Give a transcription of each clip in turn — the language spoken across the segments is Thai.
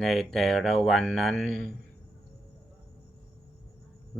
ในแต่ละวันนั้น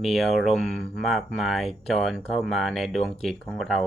มีอารมณ์มากมายจรเข้ามาในดวงจิตของเรา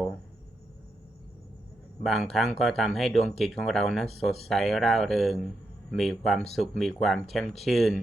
บางครั้งก็ทำให้ดวงจิตของเรานั้นสดใสร่าเริง มีความสุขมีความแช่มชื่น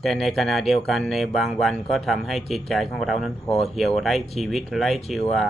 แต่ในขณะเดียวกันในบางวันก็ทำให้จิตใจของเรานั้นห่อเหี่ยวไร้ชีวิตไร้ชีวา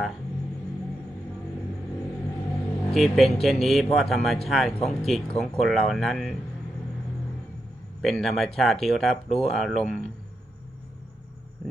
ที่เป็นเช่นนี้เพราะธรรมชาติของจิตของคนเรานั้น เป็นธรรมชาติที่รับรู้อารมณ์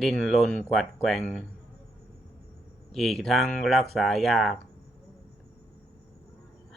ดิ้นรนกวัดแกงอีกทั้งรักษายาก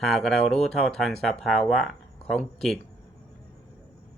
หากเรารู้เท่าทันสภาวะของจิต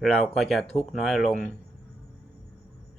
เราก็จะทุกข์น้อยลง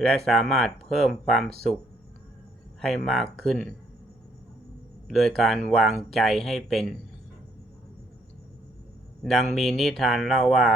และสามารถเพิ่มความสุขให้มากขึ้น โดยการวางใจให้เป็น ดังมีนิทานเล่าว่า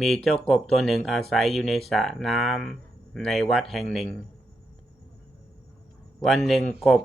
มีเจ้ากบตัวหนึ่งอาศัยอยู่ในสระน้ำในวัดแห่งหนึ่ง วันหนึ่งกบ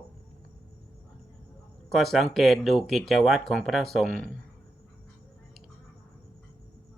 ก็สังเกตดูกิจวัตรของพระสงฆ์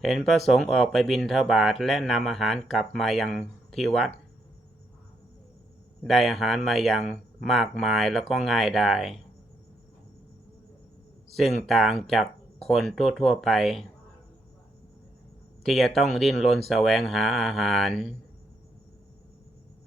เห็นพระสงฆ์ออกไปบิณฑบาตและนำอาหารกลับมายังที่วัด ได้อาหารมาอย่างมากมายแล้วก็ง่ายได้ ซึ่งต่างจากคนทั่วๆไป ที่จะต้องดิ้นรนแสวงหาอาหาร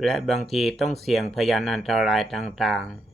และบางทีต้องเสี่ยงพยานอันตรายต่างๆ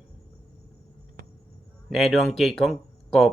ในดวงจิตของกบ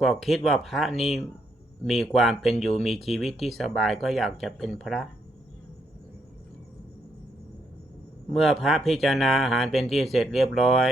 ก็คิดว่าพระนี้มีความเป็นอยู่มีชีวิตที่สบายก็อยากจะเป็นพระ เมื่อพระพิจารณาอาหารเป็นที่เสร็จเรียบร้อย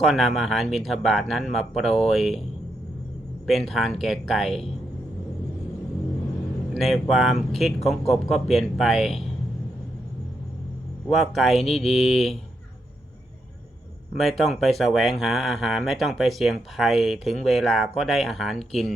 ก็นำอาหารบิณฑบาตนั้นมาโปรย เป็นทานแก่ไก่ ในความคิดของกบก็เปลี่ยนไป ว่าไก่นี่ดี ไม่ต้องไปแสวงหาอาหารไม่ต้องไปเสี่ยงภัยถึงเวลาก็ได้อาหารกิน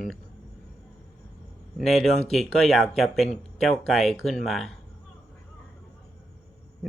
ในดวงจิตก็อยากจะเป็นเจ้าไก่ขึ้นมา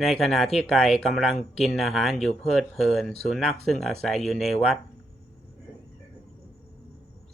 ในขณะที่ไก่กำลังกินอาหารอยู่เพลิดเพลิน สุนัขซึ่งอาศัยอยู่ในวัด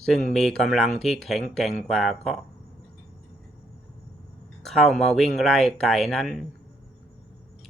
ซึ่งมีกำลังที่แข็งแกร่งกว่าก็ เข้ามาวิ่งไล่ไก่นั้น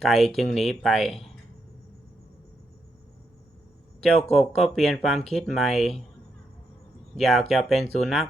ไก่จึงหนีไป เจ้ากบก็เปลี่ยนความคิดใหม่ อยากจะเป็นสุนัข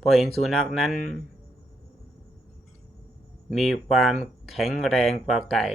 พอเห็นสุนัขนั้น มีความแข็งแรงกว่าไก่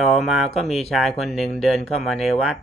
ต่อมาก็มีชายคนหนึ่งเดินเข้ามาในวัด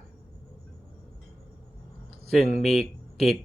ซึ่งมีกิจ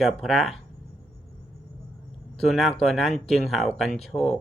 กับพระ สุนัขตัวนั้นจึงเห่ากันโชค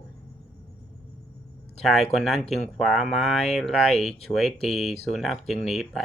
ชายคนนั้นจึงขวาไม้ไล่ฉวยตีสุนัขจึงหนีไป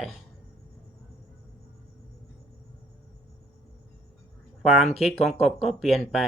ความคิดของกบก็เปลี่ยนไป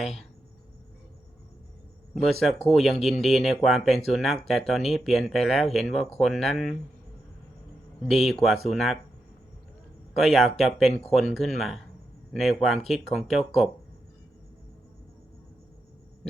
เมื่อสักครู่ยังยินดีในความเป็นสุนัข แต่ตอนนี้เปลี่ยนไปแล้วเห็นว่าคนนั้นดีกว่าสุนัข ก็อยากจะเป็นคนขึ้นมา ในความคิดของเจ้ากบ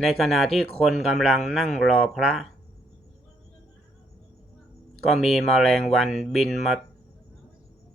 ในขณะที่คนกำลังนั่งรอพระ ก็มีมแมลงวันบินมา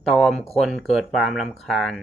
ตอมคนเกิดความลำคาญ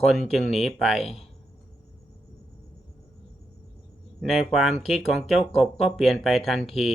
คนจึงหนีไป ในความคิดของเจ้ากบก็เปลี่ยนไปทันที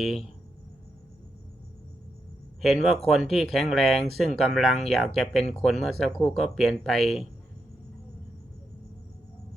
เห็นว่าคนที่แข็งแรงซึ่งกำลังอยากจะเป็นคนเมื่อสักครู่ก็เปลี่ยนไป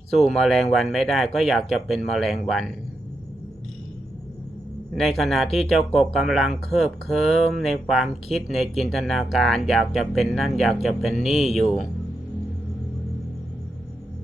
สู้มแมลงวันไม่ได้ก็อยากจะเป็นมแมลงวัน ในขณะที่เจ้ากบกำลังเคิบเคิมในความคิดในจินตนาการอยากจะเป็นนั่นอยากจะเป็นนี่อยู่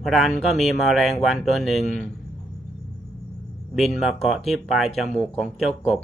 พรันก็มีมแมลงวันตัวหนึ่ง บินมาเกาะที่ปลายจมูกของเจ้ากบ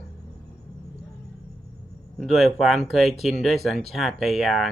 ด้วยความเคยชินด้วยสัญชาตญาณ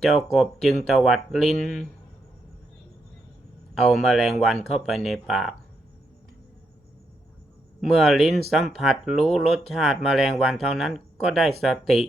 เจ้ากบจึงตวัดลิ้น เอามาแมลงวันเข้าไปในปาก เมื่อลิ้นสัมผัสรู้รสชาติมแมลงวันเท่านั้นก็ได้สติ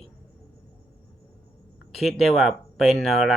คิดได้ว่าเป็นอะไร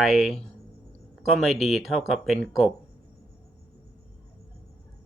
ก็ไม่ดีเท่ากับเป็นกบ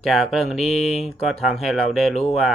จากเรื่องนี้ก็ทำให้เราได้รู้ว่า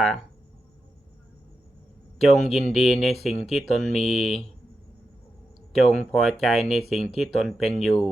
จงยินดีในสิ่งที่ตนมี จงพอใจในสิ่งที่ตนเป็นอยู่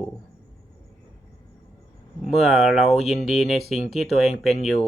เมื่อเรายินดีในสิ่งที่ตัวเองเป็นอยู่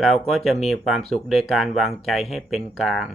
เราก็จะมีความสุขโดยการวางใจให้เป็นกลาง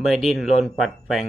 ไม่ดิ้นรนปัดแฝง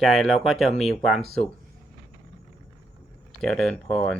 ใจเราก็จะมีความสุข เจริญพร